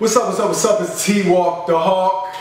What's up, what's up, what's up? It's T-Walk the Hulk.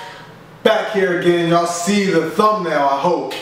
Back here again. Y'all see the thumbnail, I hope.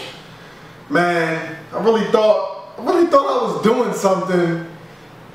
Man, I really thought, I really thought I was doing something.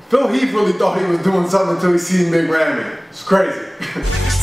Phil Heath really thought he was doing something until he seen Big Ramy. It's crazy.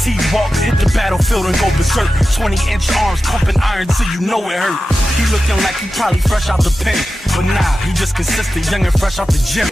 T-Walk hit the battlefield and go berserk. 20 inch arms pumping iron till you know it hurt. He looking like he probably fresh out the pen. But nah, he just consistent, young and fresh out the gym.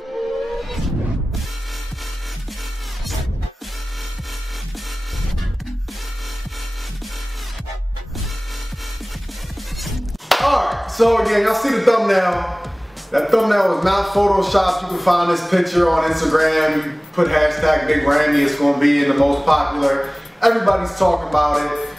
Alright, so again, y'all see the thumbnail. That thumbnail was not photoshopped. You can find this picture on Instagram. You put hashtag Big Ramy, it's gonna be in the most popular. Everybody's talking about it.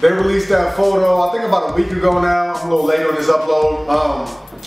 They released that photo, I think about a week ago now. I'm a little late on this upload. Um,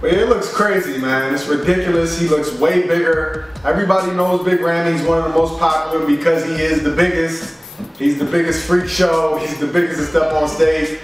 but yeah, it looks crazy, man. It's ridiculous. He looks way bigger. Everybody knows Big Ramy. He's one of the most popular because he is the biggest. He's the biggest freak show. He's the biggest to step on stage.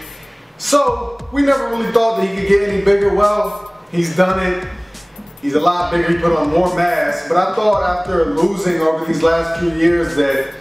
So we never really thought that he could get any bigger. Well, he's done it. He's a lot bigger. He put on more mass. But I thought after losing over these last few years that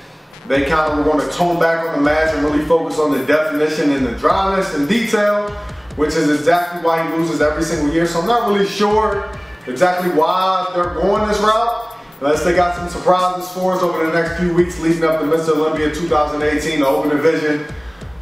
they kind of were going to tone back on the mass and really focus on the definition and the dryness and detail, which is exactly why he loses every single year. So I'm not really sure exactly why they're going this route. Unless they got some surprises for us over the next few weeks leading up to Mr. Olympia 2018, the open division.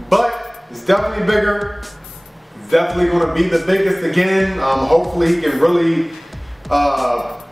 But it's definitely bigger. definitely going to be the biggest again. Um, hopefully he can really uh,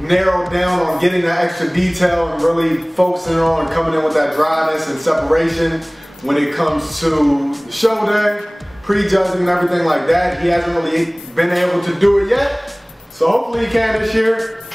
narrow down on getting that extra detail and really focusing on coming in with that dryness and separation when it comes to the show day, prejudging and everything like that. He hasn't really been able to do it yet. So hopefully he can this year.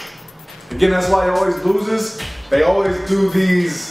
Again, that's why he always loses. They always do these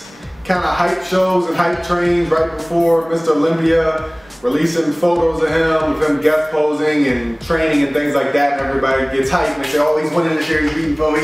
kind of hype shows and hype trains right before Mr. Olympia, releasing photos of him, of him guest posing and training and things like that. And everybody gets hyped and they say, oh, he's winning this year, he's beating Phil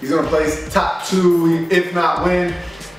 He's gonna place top two, if not win.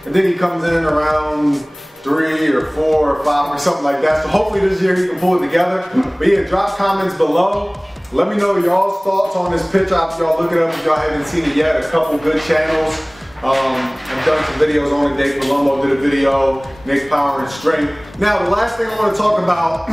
And then he comes in around three or four or five or something like that. So hopefully this year he can pull it together. But yeah, drop comments below. Let me know y'all's thoughts on this picture after y'all look it up if y'all haven't seen it yet. A couple good channels. Um, Done some videos on it. Dave Palumbo did a video, Nick Power and Strength. Now, the last thing I want to talk about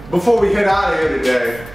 before we head out of here today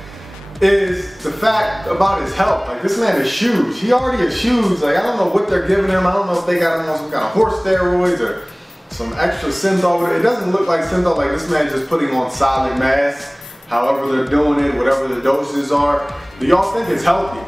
is the fact about his health. Like, this man is huge. He already is huge. Like, I don't know what they're giving him. I don't know if they got him on some kind of horse steroids or some extra synthol. It doesn't look like synthol. Like, this man just putting on solid mass. However they're doing it, whatever the doses are. Do y'all think it's healthy?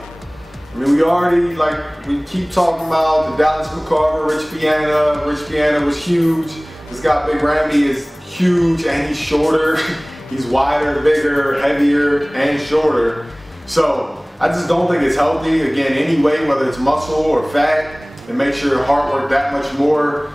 I mean, we already, like, we keep talking about the Dallas McCarver, Rich Piana. Rich Piana was huge. This guy, Big Ramy, is huge and he's shorter. he's wider, bigger, heavier, and shorter. So, I just don't think it's healthy. Again, anyway, whether it's muscle or fat, it makes your heart work that much more.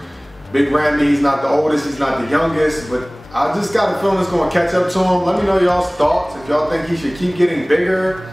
Big Ramy, he's not the oldest, he's not the youngest, but I just got a feeling it's going to catch up to him. Let me know y'all's thoughts. If y'all think he should keep getting bigger,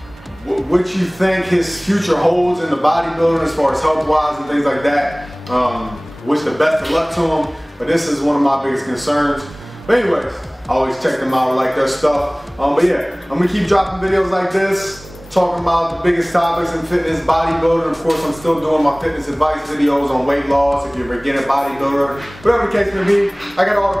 what you think his future holds in the bodybuilding as far as health wise and things like that. Um, wish the best of luck to him, but this is one of my biggest concerns. But anyways, I always check them out, like their stuff. Um, but yeah, I'm gonna keep dropping videos like this, talking about the biggest topics in fitness, bodybuilding. Of course, I'm still doing my fitness advice videos on weight loss, if you're a beginner bodybuilder, whatever the case may be. I got all the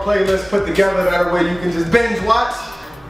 playlists put together, that way you can just binge watch.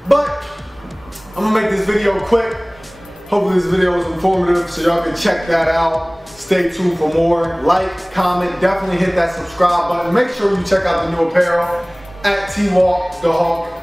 But I'm gonna make this video quick. Hopefully this video was informative so y'all can check that out. Stay tuned for more. Like, comment, definitely hit that subscribe button. Make sure you check out the new apparel at T-Walk the Hulk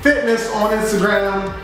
Fitness on Instagram.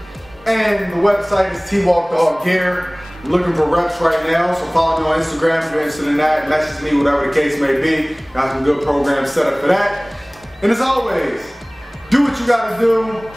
And the website is T-Walk the Hulk Gear. I'm looking for reps right now, so follow me on Instagram if you're interested in that. Message me, whatever the case may be. Got some good programs set up for that. And as always, do what you gotta do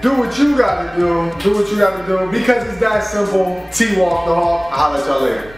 do what you gotta do, do what you gotta do, because it's that simple. T-Walk the Hulk, I'll at y'all later.